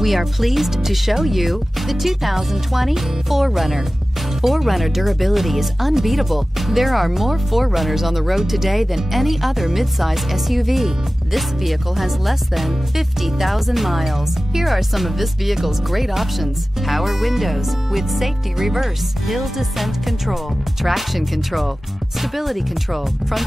We are pleased to show you the 2020 4Runner. 4Runner durability is unbeatable. There are more 4Runners on the road today than any other midsize SUV. This vehicle has less than 50,000 miles. Here are some of this vehicle's great options. Power windows with safety reverse, hill descent control, traction control, stability control, front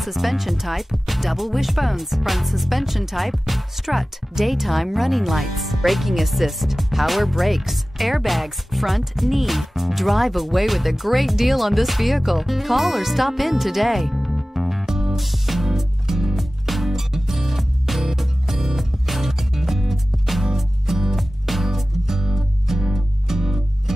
suspension type, double wishbones, front suspension type, strut, daytime running lights, braking assist, power brakes, airbags, front knee. Drive away with a great deal on this vehicle. Call or stop in today.